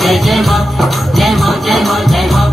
जय जय माँ जय माँ जय माँ जय माँ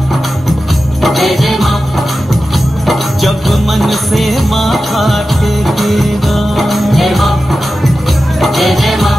जय जय माँ जब मन से माथा टेकेगा। जय माँ जय जय माँ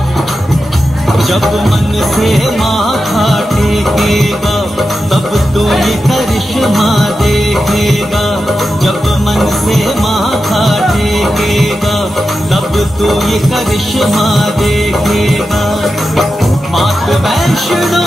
जब मन से टेकेगा, तब तो ये करिश्मा देखेगा। जब मन से माथा टेकेगा, तब तो ये करिश्मा देखेगा। मात वैष्णो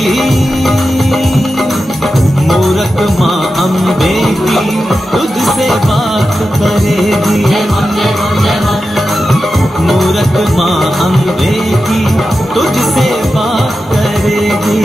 करेगी मूरत माँ अम्बे की तुझसे बात करेगी। मूरत माँ अम्बे की तुझसे बात करेगी।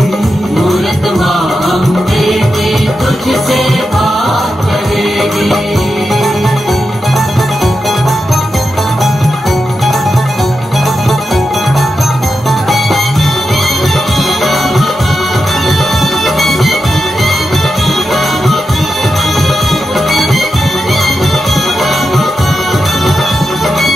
मूरत माँ अम्बे की तुझसे बात करेगी।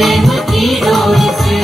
प्रेम की डोर से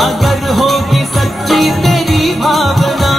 अगर होगी सच्ची तेरी भावना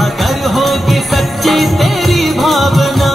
अगर होगी सच्ची तेरी भावना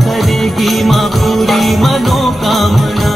करेगी माँ पूरी मनोकामना।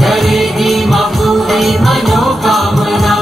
करेगी माँ पूरी मनोकामना।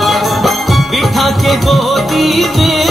बिठा के गोदी में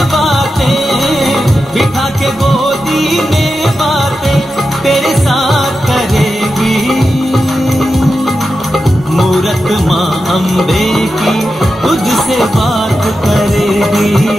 अम्बे की तुझसे बात करेगी।